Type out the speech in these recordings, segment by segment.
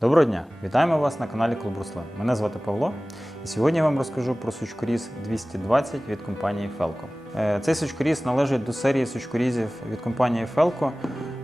Доброго дня! Вітаємо вас на каналі Клуб Руслан. Мене звати Павло, і сьогодні я вам розкажу про сучкоріз 220 від компанії Felco. Е, Цей сучкоріз належить до серії сучкорізів від компанії Felco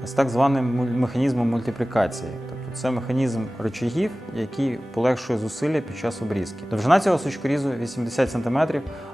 з так званим механізмом мультиплікації. Тобто це механізм рычагів, який полегшує зусилля під час обрізки. Довжина цього сучкорізу 80 см,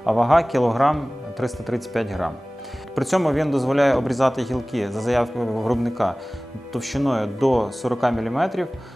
а вага кілограм 335 грам. При цьому він дозволяє обрізати гілки за заявкою виробника товщиною до 40 мм,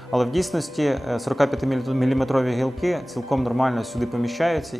але в дійсності 45-мм гілки цілком нормально сюди поміщаються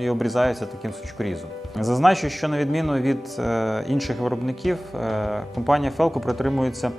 і обрізаються таким сучкорізом. Зазначу, що на відміну від е, інших виробників, е, компанія Felco притримується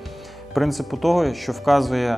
принципу того, що вказує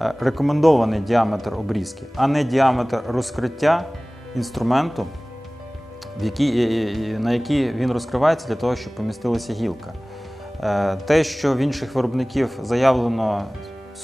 е, рекомендований діаметр обрізки, а не діаметр розкриття інструменту які, на які він розкривається для того, щоб помістилася гілка. Е, Те, що в інших виробників заявлено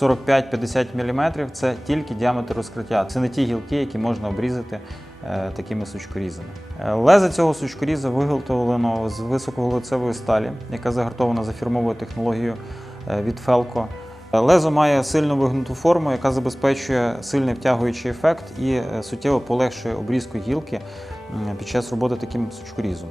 45-50 мм, це тільки діаметр розкриття. Це не ті гілки, які можна обрізати е, такими сучкорізами. Е, Лезо цього сучкоріза виготовлено з високовуглецевої сталі, яка загартована за фірмовою технологією від Felco. Лезо має сильно вигнуту форму, яка забезпечує сильний втягуючий ефект і е, суттєво полегшує обрізку гілки під час роботи таким сучкорізом.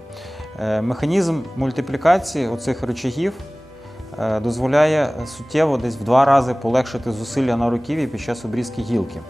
Е, Механізм мультиплікації оцих рычагів е, дозволяє суттєво десь в два рази полегшити зусилля на руків'ї під час обрізки гілки.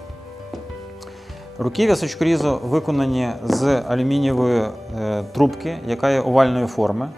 Руків'я сучкорізу виконані з алюмінієвої трубки, яка є овальної форми.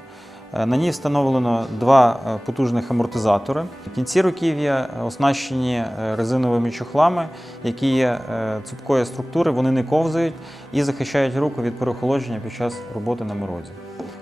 Е, На ній встановлено два е, потужних амортизатори. Кінці руків'я е, оснащені резиновими чохлами, які є цупкої структури, вони не ковзають і захищають руку від переохолодження під час роботи на морозі.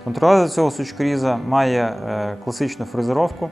Контролер цього сучкоріза має класичну фрезеровку,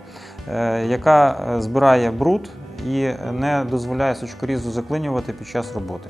яка збирає бруд і не дозволяє сучкорізу заклинювати під час роботи.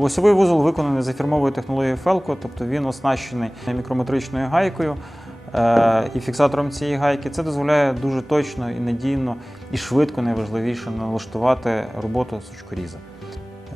Осьовий вузол виконаний за фірмовою технологією Felco, тобто він оснащений мікрометричною гайкою і фіксатором цієї гайки. Це дозволяє дуже точно і надійно і швидко, найважливіше, налаштувати роботу сучкоріза.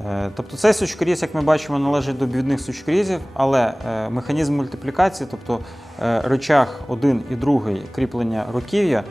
Е, Тобто цей сучкоріз, як ми бачимо, належить до бідних сучкорізів, але е, механізм мультиплікації, тобто е, речах один і другий кріплення руків'я,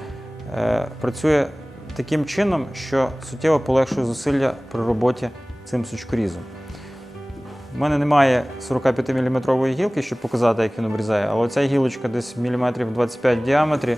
е, працює таким чином, що суттєво полегшує зусилля при роботі цим сучкорізом. У мене немає 45-мм гілки, щоб показати, як він обрізає, але ця гілочка десь міліметрів 25 в діаметрі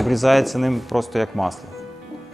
обрізається ним просто як масло.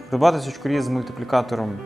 Придбати сучкоріз з мультиплікатором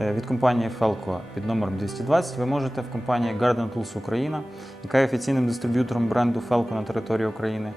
е, від компанії Felco під номером 220 ви можете в компанії Garden Tools Україна, яка є офіційним дистриб'ютором бренду Felco на території України,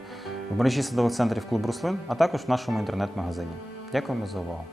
в мережі садових центрів Клуб Руслин, а також в нашому інтернет-магазині. Дякуємо за увагу.